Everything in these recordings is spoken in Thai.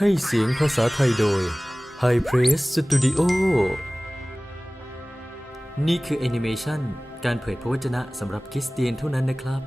ให้เสียงภาษาไทยโดย High Press Studio นี่คือแอนิเมชันการเผยพระวจนะสำหรับคริสเตียนเท่านั้นนะครับ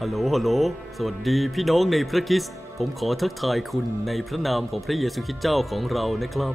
ฮัลโหล ฮัลโหล สวัสดีพี่น้องในพระคริสต์ ผมขอทักทายคุณในพระนามของพระเยซูคริสต์เจ้าของเรานะครับ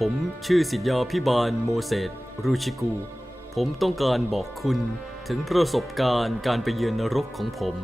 ผมชื่อสิทธยาพิบาลโมเสสรูชิกู ผมต้องการบอกคุณถึงประสบการณ์การไปเยือนนรกของผม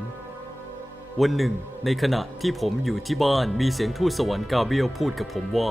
วันหนึ่ง ในขณะที่ผมอยู่ที่บ้านมีเสียงทูตสวรรค์กาเบียลพูดกับผมว่า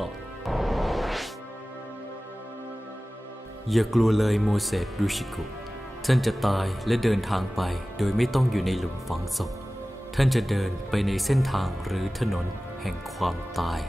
อย่ากลัวเลยโมเสสรูชิกุ ท่านจะตายและเดินทางไปโดยไม่ต้องอยู่ในหลุมฝังศพ ท่านจะเดินไปในเส้นทางหรือถนนแห่งความตาย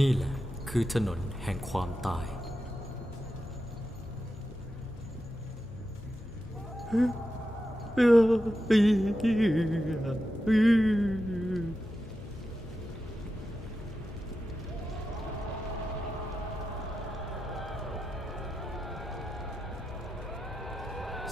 นี่แหละคือถนนแห่งความตาย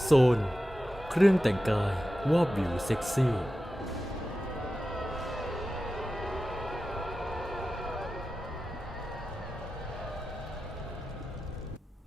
โซน เครื่องแต่งกายว่าบวิวเซ็กซี่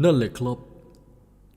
นั่นแหละครับ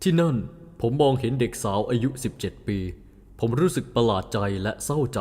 ที่นั่นผมมองเห็นเด็กสาวอายุ 17 ปี ผมรู้สึกประหลาดใจและเศร้าใจ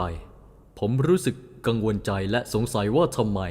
ผมรู้สึกกังวลใจและสงสัยว่าทำไม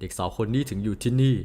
เด็กสาวคนนี้ถึงอยู่ที่นี่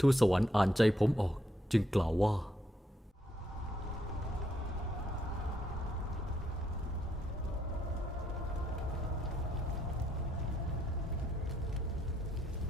ทูตสวรรค์อ่านใจผมออกจึงกล่าวว่า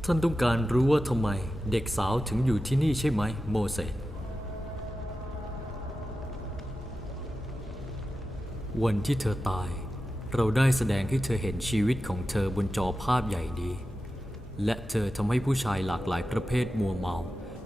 ท่านต้องการรู้ว่าทำไมเด็กสาวถึงอยู่ที่นี่ใช่ไหม โมเสสวันที่เธอตาย เราได้แสดงให้เธอเห็นชีวิตของเธอบนจอภาพใหญ่นี้และเธอทำให้ผู้ชายหลากหลายประเภทมัวเมา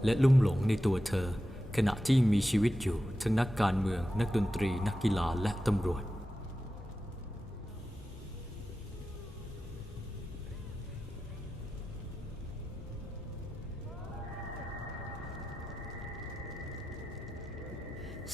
และลุ่มหลงในตัวเธอ ขณะที่ยังมีชีวิตอยู่ ทั้งนักการเมือง นักดนตรี นักกีฬาและตำรวจ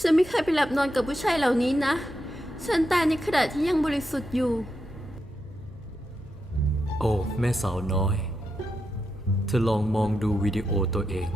ฉันไม่เคยไปหลับนอนกับผู้ชายเหล่านี้นะ ฉันตายในขณะที่ยังบริสุทธิ์อยู่ โอ้ แม่สาวน้อย เธอลองมองดูวิดีโอตัวเอง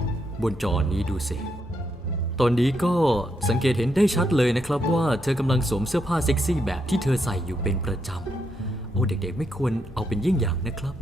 บนจอนี้ดูสิ ตอนนี้ก็สังเกตเห็นได้ชัดเลยนะครับว่าเธอกำลังสวมเสื้อผ้าเซ็กซี่แบบที่เธอใส่อยู่เป็นประจำ โอ้เด็กๆ ไม่ควรเอาเป็นยิ่งอย่างนะครับ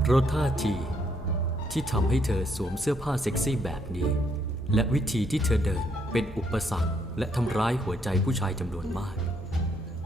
เพราะท่าทีที่ทำให้เธอสวมเสื้อผ้าเซ็กซี่แบบนี้ และวิธีที่เธอเดิน เป็นอุปสรรคและทำร้ายหัวใจผู้ชายจำนวนมาก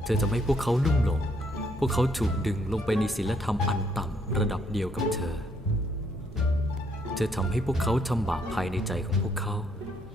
เธอทำให้พวกเขาลุ่มหลง พวกเขาถูกดึงลงไปในศีลธรรมอันต่ำระดับเดียวกับเธอ เธอทำให้พวกเขาทำบาปภายในใจของพวกเขา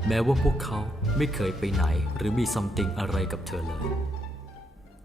แม้ว่าพวกเขาไม่เคยไปไหนหรือมีซัมติงอะไรกับเธอเลย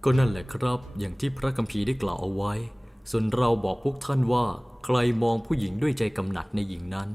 ก็นั่นแหละครับ อย่างที่พระคัมภีร์ได้กล่าวเอาไว้ ส่วนเราบอกพวกท่านว่า ใครมองผู้หญิงด้วยใจกำหนัดในหญิงนั้น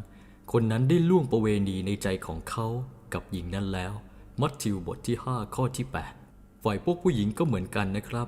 คนนั้นได้ล่วงประเวณีในใจของเขา กับหญิงนั้นแล้ว มัทธิวบทที่ 5 ข้อที่ 8 ฝ่ายพวกผู้หญิงก็เหมือนกันนะครับ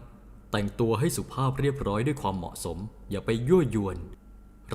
แต่งตัวให้สุภาพเรียบร้อยด้วยความเหมาะสม อย่าไปยั่วยวน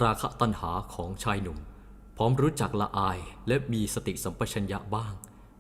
ราคะตัณหาของชายหนุ่ม พร้อมรู้จักละอายและมีสติสัมปชัญญะบ้าง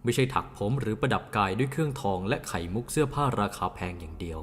ไม่ใช่ถักผมหรือประดับกายด้วยเครื่องทองและไข่มุกเสื้อผ้าราคาแพงอย่างเดียว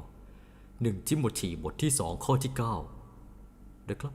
หนึ่งทิโมธีบทที่สองข้อที่9นะครับ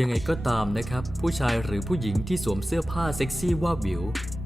ยังไงก็ตามนะครับ ผู้ชายหรือผู้หญิงที่สวมเสื้อผ้าเซ็กซี่ว่าวิว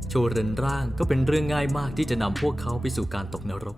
โชว์เรือนร่างก็เป็นเรื่องง่ายมากที่จะนำพวกเขาไปสู่การตกนรก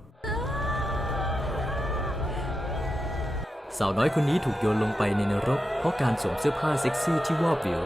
สาวน้อยคนนี้ถูกโยนลงไปในนรก เพราะการสวมเสื้อผ้าเซ็กซี่ที่ว่าวิว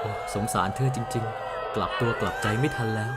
โอ้สงสารเธอจริง ๆ กลับตัวกลับใจไม่ทันแล้ว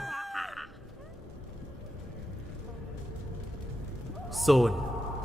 โซน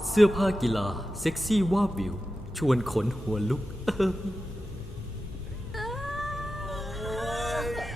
เสื้อผ้ากีฬาเซ็กซี่ว่าวิว ชวนขนหัวลุก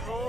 โอ้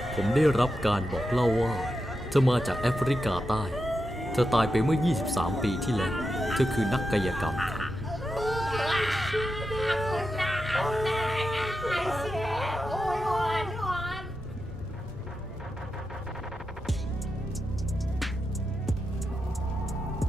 ย ผมได้รับการบอกเล่าว่า เธอมาจากแอฟริกาใต้ เธอตายไปเมื่อ 23 ปีที่แล้ว เธอคือนักกายกรรม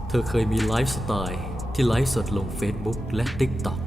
เธอเคยมีไลฟ์สไตล์ที่ไลฟ์สดลง Facebook และ TikTok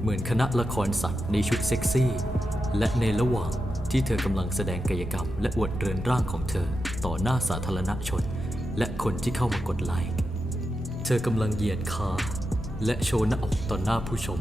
เหมือนคณะละครสัตว์ในชุดเซ็กซี่ และในระหว่าง ที่เธอกำลังแสดงกายกรรม และอวดเรือนร่างของเธอ ต่อหน้าสาธารณชน และคนที่เข้ามากดไลค์ เธอกำลังเหยียดขาและโชว์หน้าอกต่อหน้าผู้ชม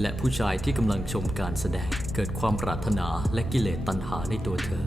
และผู้ชายที่กำลังชมการแสดงเกิดความปรารถนาและกิเลสตัณหาในตัวเธอ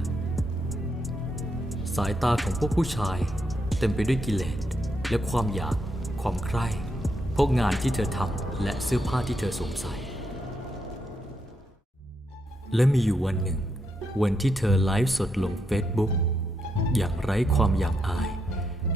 สายตาของพวกผู้ชาย เต็มไปด้วยกิเลสและความอยาก ความใคร่พวกงานที่เธอทำและเสื้อผ้าที่เธอสวมใส่ และมีอยู่วันหนึ่ง วันที่เธอไลฟ์สดลงเฟซบุ๊กอย่างไร้ความอยากอาย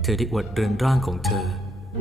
เธอได้อวดเรือนร่างของเธอ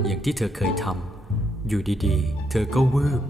อย่างที่เธอเคยทำอยู่ดีๆ เธอก็วืบ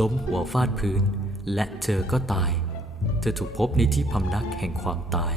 ล้มหัวฟาดพื้น และเธอก็ตาย เธอถูกพบในที่พำนักแห่งความตาย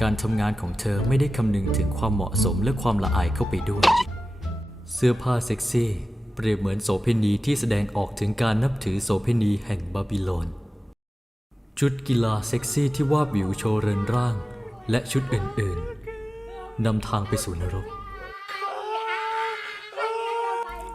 การทำงานของเธอไม่ได้คำนึงถึงความเหมาะสมและความละอายเข้าไปด้วย เสื้อผ้าเซ็กซี่ เปรียบเหมือนโสเภณีที่แสดงออกถึงการนับถือโสเภณีแห่งบาบิโลน ชุดกีฬาเซ็กซี่ที่วาบวิวโชว์เรือนร่าง และชุดอื่นๆนำทางไปสู่นรก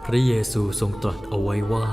พระเยซูทรงตรัสเอาไว้ว่า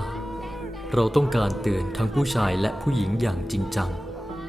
เราต้องการเตือนทั้งผู้ชายและผู้หญิงอย่างจริงจัง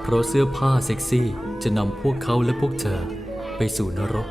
เพราะเสื้อผ้าเซ็กซี่จะนำพวกเขาและพวกเธอไปสู่นรก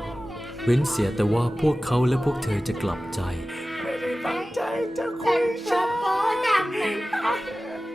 เว้นเสียแต่ว่าพวกเขาและพวกเธอจะกลับใจตั้งใจจะคุยชะโปดังเ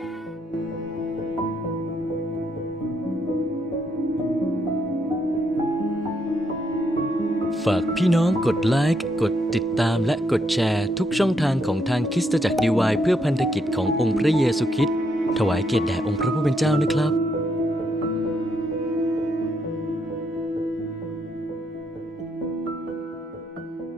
ฝากพี่น้องกดไลค์กดติดตามและกดแชร์ ทุกช่องทางของทางคิสตจักรดีวายเพื่อพันธกิจขององค์พระเยซูคริสต์ถวายเกียรติแด่องค์พระผู้เป็นเจ้านะครับ